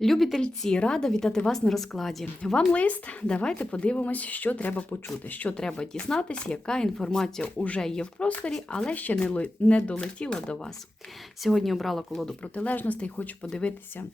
Любі тельці, рада вітати вас на розкладі. Вам лист. Давайте подивимось, що треба почути, що треба дізнатися, яка інформація вже є в просторі, але ще не, не долетіла до вас. Сьогодні обрала колоду протилежностей, хочу подивитися,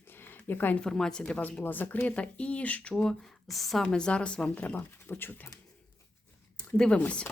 яка інформація для вас була закрита і що саме зараз вам треба почути. Дивимося.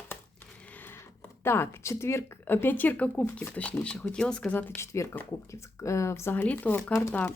Так, четвірк, е, п'ятірка кубків, точніше, хотіла сказати четвірка кубків. Е, Взагалі-то карта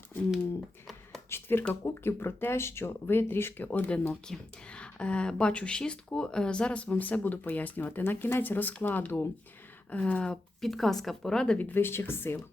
четвірка кубків про те, що ви трішки одинокі. Е, Бачу шістку, е, зараз вам все буду пояснювати. На кінець розкладу е, підказка порада від вищих сил.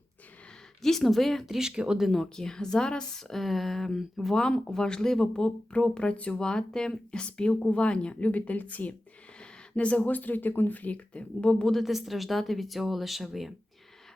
Дійсно, ви трішки одинокі. Зараз е, вам важливо пропрацювати спілкування, любі тельці. Не загострюйте конфлікти, бо будете страждати від цього лише ви.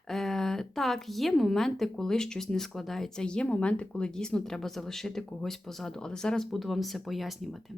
Е, так, є моменти, коли щось не складається, є моменти, коли дійсно треба залишити когось позаду, але зараз буду вам все пояснювати.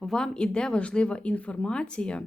Вам іде важлива інформація.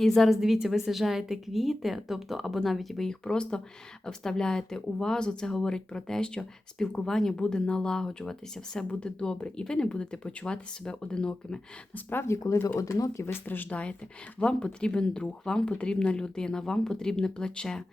І зараз дивіться, ви сажаєте квіти, тобто, або навіть ви їх просто вставляєте у вазу. Це говорить про те, що спілкування буде налагоджуватися, все буде добре, і ви не будете почувати себе одинокими. Насправді, коли ви одинокі, ви страждаєте. Вам потрібен друг, вам потрібна людина, вам потрібне плече.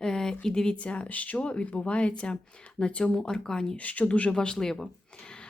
Е, і дивіться, що відбувається на цьому аркані, що дуже важливо.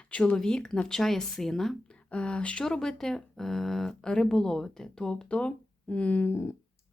Чоловік навчає сина, е, що робити? Е, Риболовити, тобто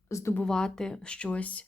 здобувати щось.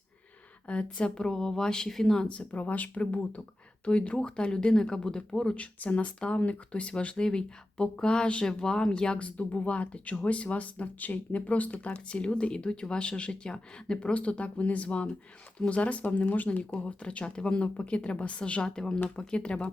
Е, Це про ваші фінанси, про ваш прибуток. Той друг, та людина, яка буде поруч, це наставник, хтось важливий, покаже вам, як здобувати, чогось вас навчить. Не просто так ці люди йдуть у ваше життя, не просто так вони з вами. Тому зараз вам не можна нікого втрачати. Вам навпаки треба сажати, вам навпаки треба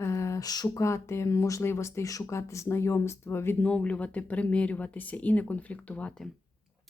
е, шукати можливостей, шукати знайомства, відновлювати, примирюватися і не конфліктувати.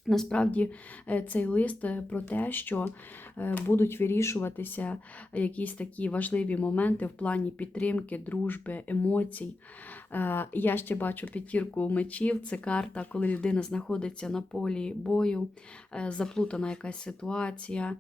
Насправді е, цей лист е, про те, що е, будуть вирішуватися якісь такі важливі моменти в плані підтримки, дружби, емоцій. Я ще бачу п'ятірку мечів. Це карта, коли людина знаходиться на полі бою, заплутана якась ситуація.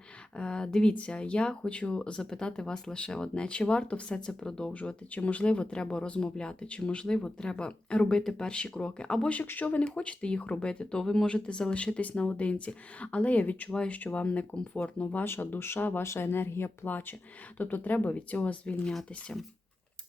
Дивіться, я хочу запитати вас лише одне: чи варто все це продовжувати? Чи можливо треба розмовляти, чи можливо треба робити перші кроки? Або ж якщо ви не хочете їх робити, то ви можете залишитись наодинці. Але я відчуваю, що вам некомфортно. Ваша душа, ваша енергія плаче. Тобто треба від цього звільнятися.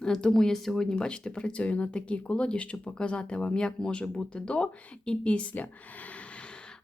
Е, Тому я сьогодні, бачите, працюю на такій колоді, щоб показати вам, як може бути до і після.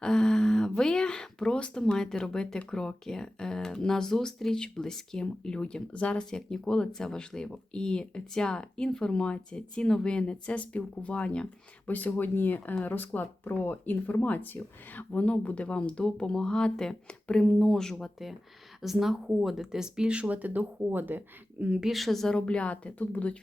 Е, Ви просто маєте робити кроки е, назустріч близьким людям. Зараз, як ніколи, це важливо. І ця інформація, ці новини, це спілкування, бо сьогодні е, розклад про інформацію, воно буде вам допомагати примножувати, знаходити, збільшувати доходи, більше заробляти. Тут будуть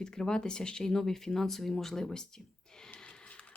відкриватися ще й нові фінансові можливості.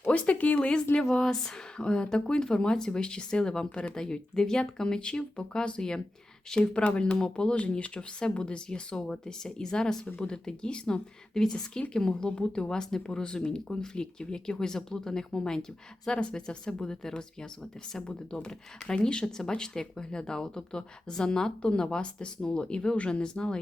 Ось такий лист для вас. Е, Таку інформацію вищі сили вам передають. Дев'ятка мечів показує ще й в правильному положенні, що все буде з'ясовуватися. І зараз ви будете дійсно дивіться, скільки могло бути у вас непорозумінь, конфліктів, якихось заплутаних моментів. Зараз ви це все будете розв'язувати, все буде добре. Раніше це бачите, як виглядало. Тобто занадто на вас тиснуло, і ви вже не знали,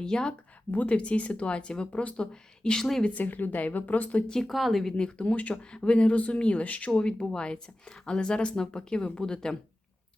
як бути в цій ситуації. Ви просто йшли від цих людей, ви просто тікали від них, тому що ви не розуміли, що відбувається. Але зараз, навпаки, ви будете.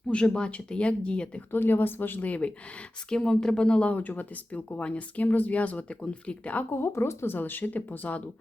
Уже бачити, як діяти, хто для вас важливий, з ким вам треба налагоджувати спілкування, з ким розв'язувати конфлікти, а кого просто залишити позаду.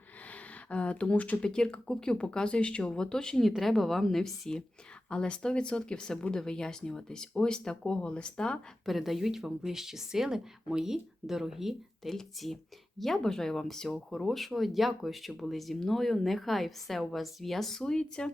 Е, Тому що п'ятірка кубків показує, що в оточенні треба вам не всі. Але 100% все буде вияснюватись. Ось такого листа передають вам вищі сили, мої дорогі тельці. Я бажаю вам всього хорошого. Дякую, що були зі мною. Нехай все у вас з'ясується.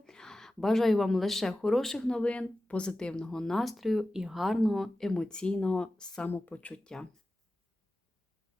Бажаю вам лише хороших новин, позитивного настрою і гарного емоційного самопочуття.